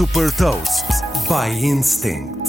Super Toast by Instinct.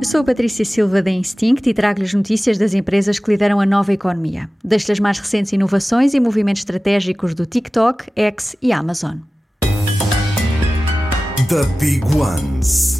Eu sou a Patrícia Silva da Instinct e trago-lhe as notícias das empresas que lideram a nova economia. Deixo-lhe as mais recentes inovações e movimentos estratégicos do TikTok, X e Amazon. The Big Ones.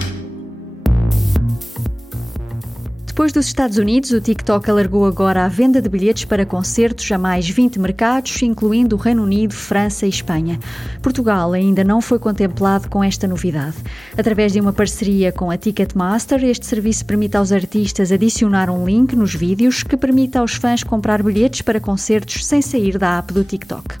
Depois dos Estados Unidos, o TikTok alargou agora a venda de bilhetes para concertos a mais 20 mercados, incluindo o Reino Unido, França e Espanha. Portugal ainda não foi contemplado com esta novidade. Através de uma parceria com a Ticketmaster, este serviço permite aos artistas adicionar um link nos vídeos que permite aos fãs comprar bilhetes para concertos sem sair da app do TikTok.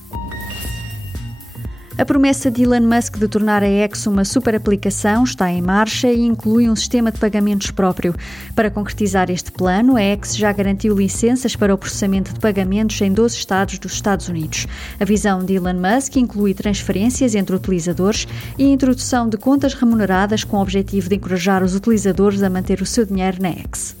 A promessa de Elon Musk de tornar a X uma super aplicação está em marcha e inclui um sistema de pagamentos próprio. Para concretizar este plano, a X já garantiu licenças para o processamento de pagamentos em 12 estados dos Estados Unidos. A visão de Elon Musk inclui transferências entre utilizadores e a introdução de contas remuneradas com o objetivo de encorajar os utilizadores a manter o seu dinheiro na X.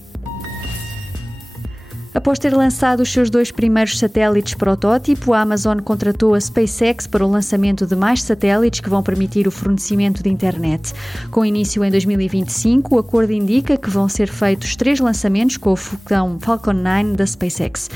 Após ter lançado os seus dois primeiros satélites protótipo, a Amazon contratou a SpaceX para o lançamento de mais satélites que vão permitir o fornecimento de internet. Com início em 2025, o acordo indica que vão ser feitos três lançamentos com o foguetão Falcon 9 da SpaceX.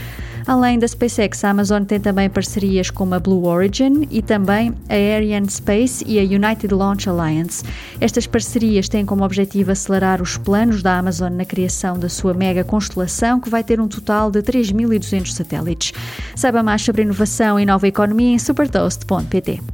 Além da SpaceX, a Amazon tem também parcerias com a Blue Origin e também a Ariane Space e a United Launch Alliance. Estas parcerias têm como objetivo acelerar os planos da Amazon na criação da sua mega constelação, que vai ter um total de 3.200 satélites. Saiba mais sobre inovação e nova economia em supertoast.pt.